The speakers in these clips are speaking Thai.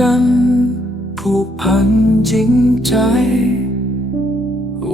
กัน ผูกพันจริงใจ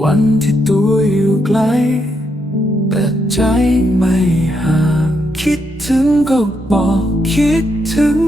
วันที่ตัวอยู่ไกล แต่ใจไม่ห่างคิดถึงก็บอกคิดถึง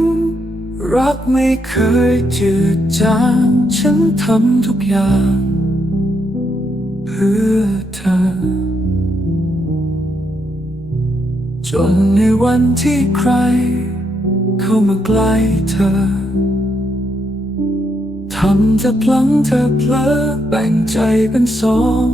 รักไม่เคยจืดจางฉันทำทุกอย่าง เพื่อเธอ จนในวันที่ใคร เข้ามาใกล้เธอำเธอพลั้งเธอเพลอแบ่งใจเป็นสอง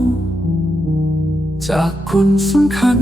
จากคนสำคัญ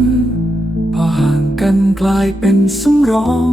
พอห่างกันกลายเป็นสำรอง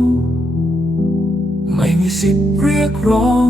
ไม่มีสิทธิ์เรียกร้อง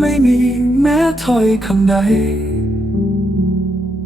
ไม่มีแม้ถ้อยคำใด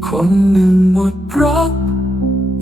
คนหนึ่งหมดรัก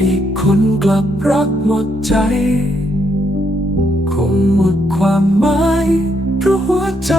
อีกคนกลับรักหมดใจ คงหมดความหมาย ราะหัวใจ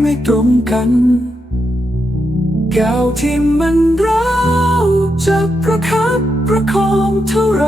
ไม่ตรงกันแก้วที่มันร้าวจะประคับประคองเท่าไร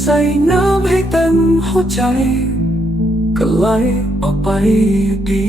ใส่น้ำให้เต็มหัวใจ ก็ไหลออกไปดี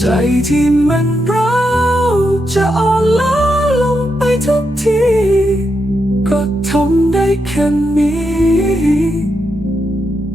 ใจที่มันร้าวจะอ่อนล้าลงไปทุกที ก็ทำได้แค่นี้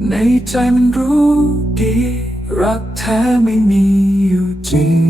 ในใจมันรู้ดี รักแท้ไม่มีอยู่จริง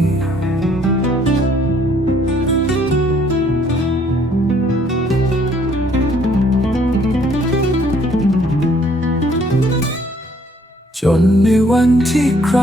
จนในวันที่ใคร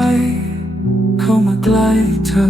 เข้ามาใกล้เธอ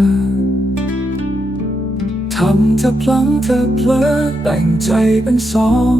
ทำเธอพลั้งเธอเพลอแต่งใจเป็นสอง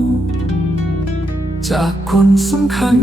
จากคนสำคัญ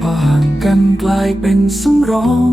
พอห่างกันกลายเป็นสำรอง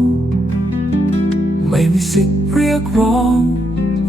ไม่มีสิทธิ์เรียกร้อง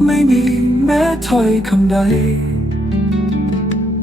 ไม่มีแม้ถ้อยคำใด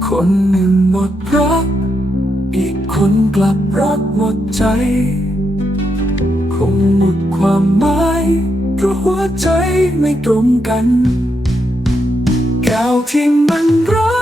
คนหนึ่งหมดรัก อีกคนกลับรักหมดใจ คงหมดความหมายเพราะหัวใจไม่ตรงกันแก้วที่มันร้า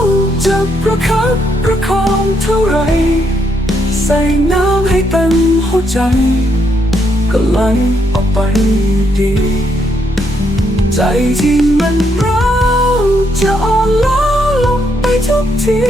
วจะประคับประคองเท่าไร ใส่น้ำให้เต็มหัวใจ ก็ไหลออกไปดี ใจที่มันร้าวจะอ่อนล้าลงไปทุกที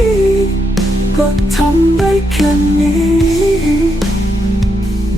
ก็ทำได้แค่นี้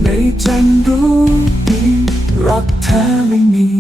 ในใจรู้ดีรักแท้ไม่มี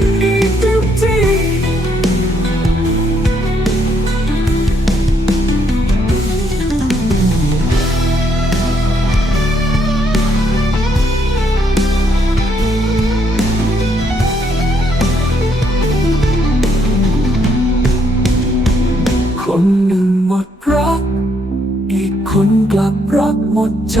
กลับรักหมดใจ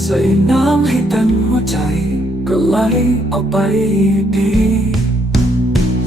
ใส่น้ำให้เต็มหัวใจ ก็ไหลออกไปดี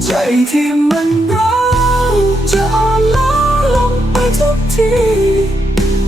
ใจที่มันร้าวจะอ่อนล้าลงไปทุกที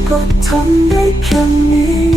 ก็ทำได้แค่นี้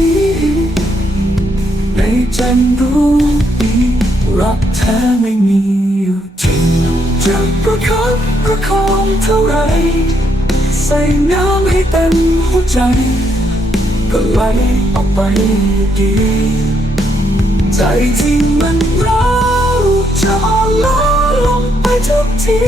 ในใจรู้ดีรักแท้ไม่มีอยู่จริงจะประคับประคองเท่าไร ใส่น้ำให้เต็มหัวใจ ก็ไหลออกไปดี ใจที่มันร้าวจะอ่อนล้าลงไปทุกที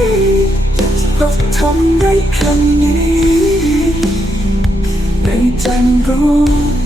ก็ทำได้แค่นี้ ในใจรู้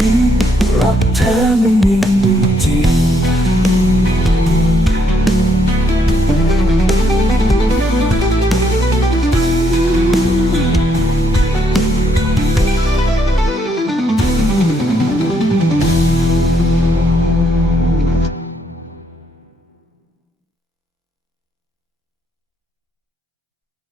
ดีรักแท้ไม่มีจริง